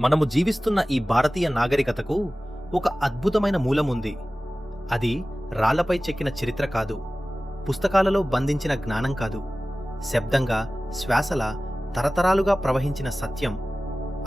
మనము జీవిస్తున్న ఈ భారతీయ నాగరికతకు ఒక అద్భుతమైన మూలం ఉంది అది రాళ్ళపై చెక్కిన చరిత్ర కాదు పుస్తకాలలో బంధించిన జ్ఞానం కాదు. శబ్దంగా శ్వాసల తరతరాలుగా ప్రవహించిన సత్యం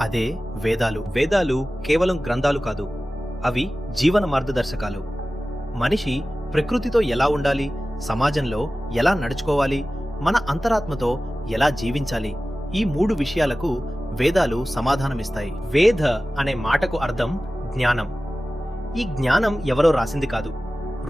అదే వేదాలు. వేదాలు కేవలం గ్రంథాలు కాదు అవి జీవన మార్గదర్శకాలు. మనిషి ప్రకృతితో ఎలా ఉండాలి సమాజంలో ఎలా నడుచుకోవాలి మన అంతరాత్మతో ఎలా జీవించాలి ఈ మూడు విషయాలకు వేదాలు సమాధానమిస్తాయి. వేద అనే మాటకు అర్థం జ్ఞానం. ఈ జ్ఞానం ఎవరో రాసింది కాదు.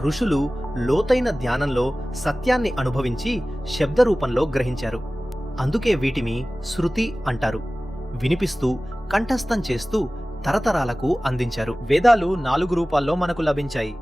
ఋషులు లోతైన ధ్యానంలో సత్యాన్ని అనుభవించి శబ్ద రూపంలో గ్రహించారు. అందుకే వీటిని శృతి అంటారు. వినిపిస్తూ కంఠస్థం చేస్తూ తరతరాలకు అందించారు. వేదాలు నాలుగు రూపాల్లో మనకు లభించాయి.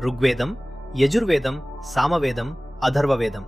ఋగ్వేదం యజుర్వేదం సామవేదం అధర్వవేదం.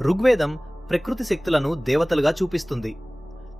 ఋగ్వేదం ప్రకృతి శక్తులను దేవతలుగా చూపిస్తుంది.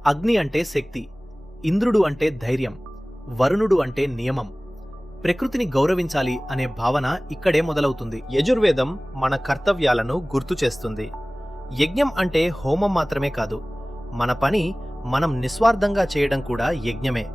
అగ్ని అంటే శక్తి ఇంద్రుడు అంటే ధైర్యం వరుణుడు అంటే నియమం. ప్రకృతిని గౌరవించాలి అనే భావన ఇక్కడే మొదలవుతుంది. యజుర్వేదం మన కర్తవ్యాలను గుర్తు చేస్తుంది. యజ్ఞం అంటే హోమం మాత్రమే కాదు మన పని మనం నిస్వార్థంగా చేయడం కూడా యజ్ఞమే.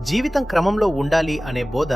జీవితం క్రమంలో ఉండాలి అనే బోధ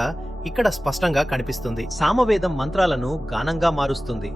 ఇక్కడ స్పష్టంగా కనిపిస్తుంది. సామవేదం మంత్రాలను గానంగా మారుస్తుంది.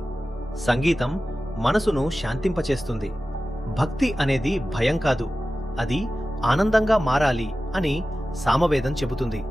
సంగీతం మనసును శాంతింపచేస్తుంది. భక్తి అనేది భయం కాదు. అది ఆనందంగా మారాలి అని సామవేదం చెబుతుంది.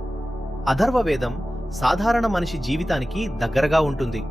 అధర్వవేదం సాధారణ మనిషి జీవితానికి దగ్గరగా ఉంటుంది.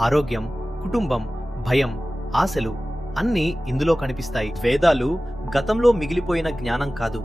ఆరోగ్యం కుటుంబం భయం ఆశలు అన్నీ ఇందులో కనిపిస్తాయి. వేదాలు గతంలో మిగిలిపోయిన జ్ఞానం కాదు.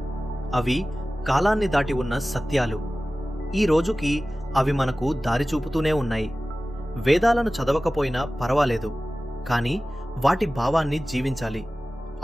అవి కాలాన్ని దాటి ఉన్న సత్యాలు. ఈ రోజుకి అవి మనకు దారి చూపుతూనే ఉన్నాయి. వేదాలను చదవకపోయినా పర్వాలేదు. కానీ వాటి భావాన్ని జీవించాలి.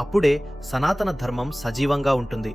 అప్పుడే సనాతన ధర్మం సజీవంగా ఉంటుంది.